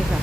นี่ค่ะ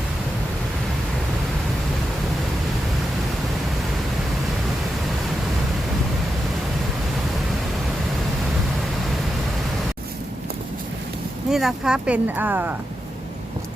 นี่นะคะเป็นเอ่อ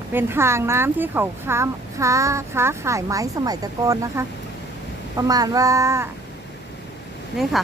เป็นทางน้ำที่เขาค้าค้าค้าขายไม้สมัยตะกอนนะคะ ประมาณว่า นี่ค่ะ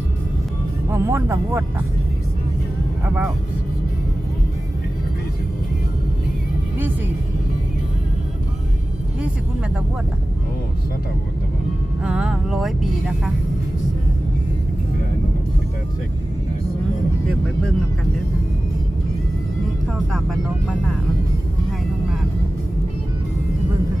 ามบ้านนกบ้านหนาแล้วท้องให้ท้องนาแล้วไปเบิ้งค่ะ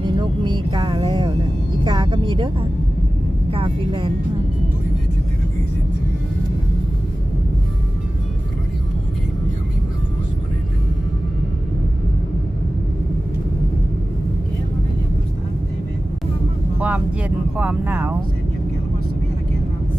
มีนกมีกาแล้วเนี่ยอีกาก็มีเด้อค่ะ กาฟินแลนด์ค่ะความเย็นความหนาว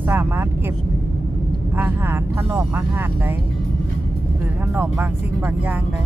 สามารถเก็บอาหารถนอมอาหารได้ นอมบางสิ่งบางอย่างได้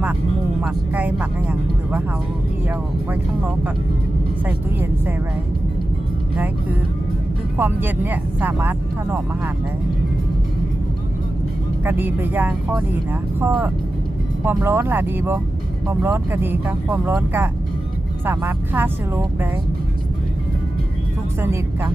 หมักหมูหมักไก่หมักอะไรอย่างหรือว่าเฮาที่เอาไว้ข้างนอกก็ใส่ตู้เย็นใส่ไว้ได้คือคือความเย็นเนี่ยสามารถถนอมอาหารได้ก็ดีไปย่างข้อดีนะข้อความร้อนล่ะดีบ่ความร้อนก็ดีค่ะความร้อนก็สามารถฆ่าเชื้อโรคได้ทุกชนิดค่ะ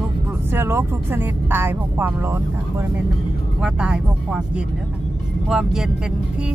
ทุกเชื้อโรคทุกชนิดตายเพราะความร้อนค่ะบริเวณว่าตายเพราะความเย็นด้วค่ะความเย็นเป็นที่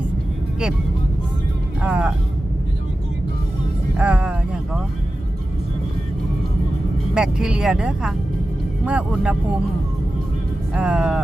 เก็บ เอ่อ เอ่ออย่างก็ แบคทีเรียเด้อค่ะ เมื่ออุณหภูมิ เอ่อ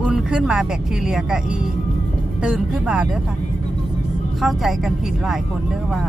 อุ่นขึ้นมาแบคทีเรียกับอี ตื่นขึ้นมาเด้อค่ะ เข้าใจกันผิดหลายคนเด้อว่า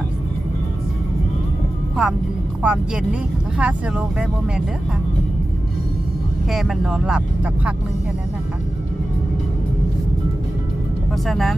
ความ ความเย็นนี่ฆ่าเชื้อโรคได้โมเมนเด้อค่ะ แค่มันนอนหลับจากพักนึงแค่นั้นนะคะ เพราะฉะนั้น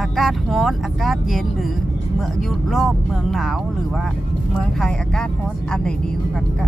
อากาศร้อนอากาศเย็นหรือเมืองยุโรปเมืองหนาวหรือว่าเมืองไทยอากาศร้อนอันไหนดีกันก็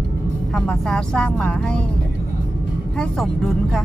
ธรรมชาติสร้างมาให้ให้สมดุลค่ะ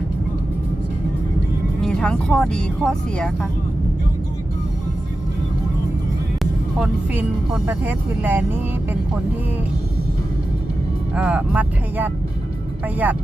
มีทั้งข้อดีข้อเสียค่ะ คนฟินคนประเทศฟินแลนด์นี่เป็นคนที่มัธยัติประหยัด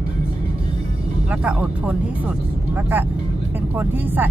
แล้วก็อดทนที่สุด แล้วก็เป็นคนที่ใส่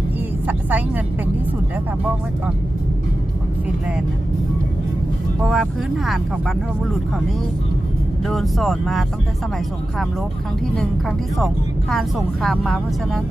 ใช้เงินเป็นที่สุดนะคะบอกไว้ก่อนคนฟินแลนด์นะเพราะว่าพื้นฐานของบรรพบุรุษเขานี่โดนสอนมาตั้งแต่สมัยสงครามโลกครั้งที่หนึ่งครั้งที่สองผ่านสงครามมาเพราะฉะนั้น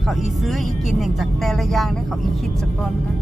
เขาอีซื้ออีกินอย่างจากแต่ละอย่างได้เขาอีคิดสักอนนะ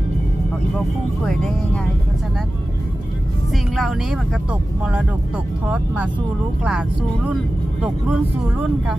เขาอีบอฟุ่มเฟือยได้ง่ายๆเพราะฉะนั้นสิ่งเหล่านี้มันก็ตกมรดกตกทอดมาสู่ลูกหลานสู่รุ่น ตกรุ่นสู่รุ่นค่ะ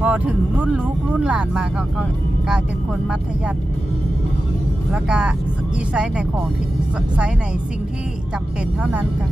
พอถึงรุ่นลูกรุ่นหลานมาก็ก็กลายเป็นคนมัธยัติแล้วก็อีไซส์ในของไซส์ในสิ่งที่จำเป็นเท่านั้นค่ะ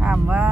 ถามว่า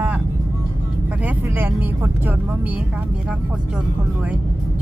ประเทศฟินแลนด์มีคนจนว่ามีค่ะมีทั้งคนจนคนรวย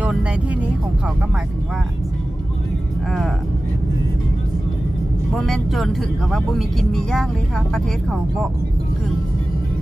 จนในที่นี้ของเขาก็หมายถึงว่า เอ่อโมเมนจนถึงกับว่าบ่มีกินมีย่างเลยค่ะ ประเทศเขาบ่ถึง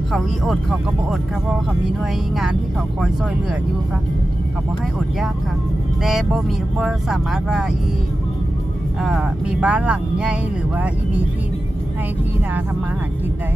เขาอีอดเขาก็บ่อดค่ะเพราะเขามีหน่วยงานที่เขาคอยช่วยเหลืออยู่ค่ะ เขาบ่ให้อดยากค่ะ แต่บ่มีบ่สามารถว่าอีเอ่อมีบ้านหลังใหญ่หรือว่าอีมีที่ให้ที่นาทำมาหากินได้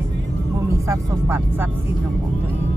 บ่มีทรัพย์สมบัติทรัพย์สินของของตัวเอง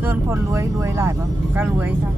ส่วนคนรวยรวยหลายบ่ก็รวยค่ะ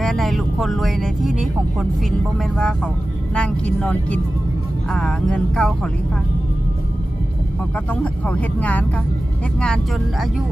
แต่ในคนรวยในที่นี้ของคนฟินบ่แม่นว่าเขานั่งกินนอนกินอ่าเงินเก่าเขาเลยค่ะเขาก็ต้องเขาเฮ็ดงานค่ะเฮ็ดงานจนอายุ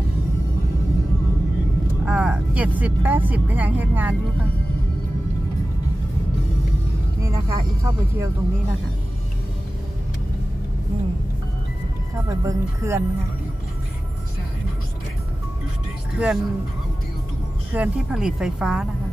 อ่าเจ็ดสิบแปดสิบก็ยังเฮ็ดงานอยู่ค่ะนี่นะคะ อีกเข้าไปเที่ยวตรงนี้นะคะนี่เข้าไปเบิงเขื่อนค่ะ Sääennuste. Kyllä. Yhteistyössä valtiotulos. เขื่อนที่ผลิตไฟฟ้านะคะ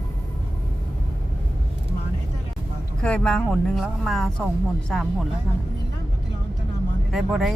เคยมาหนหนึ่งแล้วมาสองหนสามหนแล้วค่ะแต่บอได้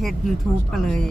เห็ดยูทูบกัไปเลย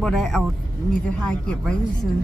บอได้เอามีแต่ทายเก็บไว้ซื้อ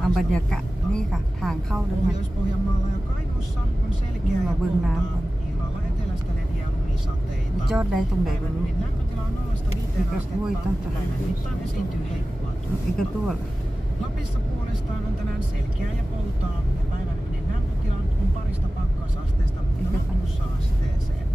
อันบรรยากาศนี่ค่ะ ทางเข้าด้วยค่ะนี่มาเบิ้งน้ำก่นจอดได้ตรงไหนบ้างอีกตัวห้วยตั้งแต่อีกตัวล Lapissa puolestaan on tänään selkeää ja poutaa ja päivällinen lämpötila on parista pakkasasteesta muutama Mikä? plussasteeseen.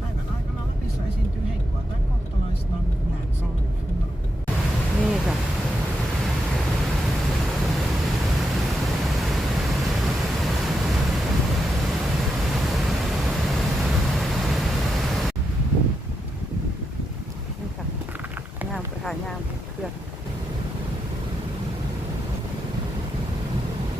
Päivän aikana Lapissa esiintyy heikkoa tai kohtalaista länsituulta. นี่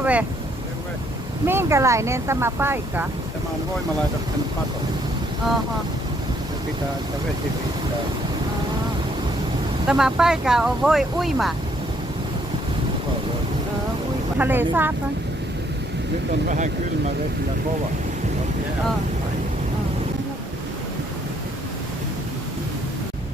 Terve! Terve. Minkälainen tämä paikka? Tämä on voimalaitoksen pato. Oho. Se pitää, että vesi riittää. Aa. Tämä paikka on voi uima. Joo, joo. uima. ทะเลสาบปะ Nyt on vähän kylmä vesi ja kova. On jää. Joo.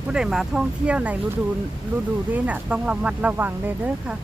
ผู้ใดมาท่องเที่ยวในฤดูฤดูนี้น่ะ ต้องระมัดระวังเลยเด้อค่ะ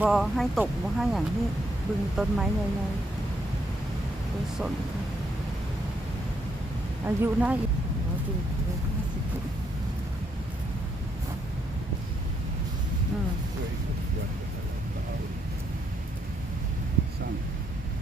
บอให้ตกบอให้อย่างที่บึงต้นไม้ใหญ่ๆต้นสนค่ะอายุน่าอีกร้อยปีร้อยห้าสิบปีอืม Sam.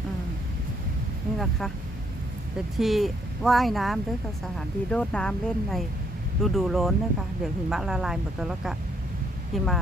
อืมนี่แหละค่ะเป็นที่ว่ายน้ำด้วยค่ะสถานที่โดดน้ำเล่นในฤดูร้อนด้วยค่ะเดี๋ยวหิมะละลายหมดแล้วก็หิมะ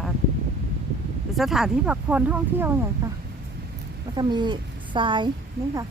เป็นสถานที่พักผ่อนท่องเที่ยวไงค่ะ แล้วก็มีทรายนี่ค่ะ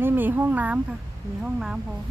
นี่มีห้องน้ำค่ะ มีห้องน้ำพร้อม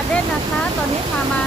การเด้นนะคะ ตอนนี้พามา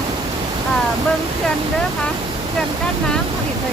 เอ่อเบิงเขื่อนเด้อค่ะเขื่อนกั้นน้ำผลิตไฟ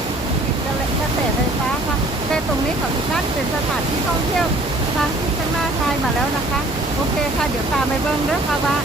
กระแสไฟฟ้าค่ะแต่ตรงนี้เขาที่กั้นเป็นสถานที่ท่องเที่ยวทางที่ข้างหน้าชายมาแล้วนะคะ โอเคค่ะ เดี๋ยวตามไปเบิงเด้อค่ะว่า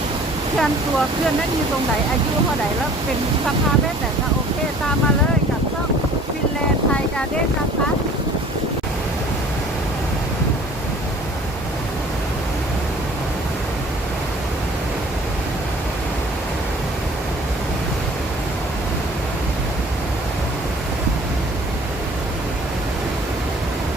เขื่อนตัวเขื่อนนั้นอยู่ตรงไหนอายุเท่าไหร่แล้วเป็นสภาพแบบไหนคะโอเค ตามมาเลยกับช่องฟินแลนด์ไทยการเด้น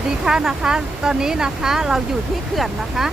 วัสดีค่ะนะคะ ตอนนี้นะคะเราอยู่ที่เขื่อนนะคะ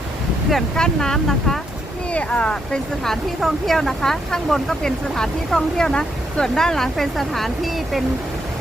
เขื่อนกั้นน้ำนะคะ ที่เป็นสถานที่ท่องเที่ยวนะคะ ข้างบนก็เป็นสถานที่ท่องเที่ยวนะ ส่วนด้านหลังเป็นสถานที่เป็น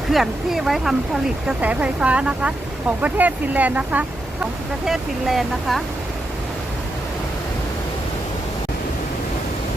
เขื่อนที่ไว้ทำผลิตกระแสไฟฟ้านะคะ ของประเทศฟินแลนด์นะคะ ของประเทศฟินแลนด์นะคะ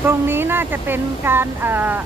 ตรงนี้น่าจะเป็นการเอ่อ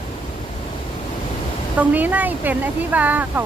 ตรงนี้น่าจะเป็นอที่ว่าเขา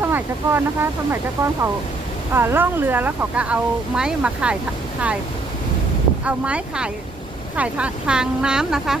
สมัยตะกอนนะคะ สมัยตะกอนเขา ล่องเรือแล้วเขาก็เอาไม้มาขายขาย เอาไม้ขายขายทางทางน้ำนะคะ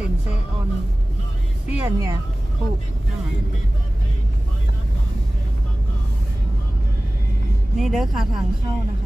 อินสินเซออนเปียนเนี่ยผุนี่เด้อค่ะทางเข้านะคะ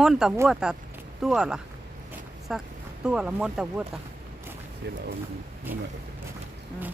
มนตะวัวตะตัวล่ะสักตัวละมนตะวัวตะ Siellä on numero. อืม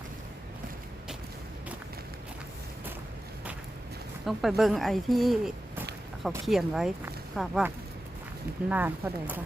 ต้องไปเบิงไอ้ที่เขาเขียนไว้ค่ะว่านานเท่าใดค่ะ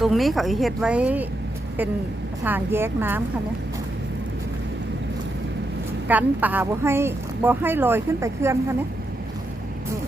ตรงนี้เขาเฮ็ดไว้เป็นทางแยกน้ำค่ะเนี่ย กันป่าบ่ให้บ่ให้ลอยขึ้นไปเคลื่อนค่ะเนี่ยนี่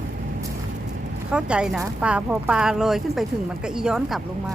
เข้าใจนะป่าพอปลาลอยขึ้นไปถึงมันก็อีย้อนกลับลงมา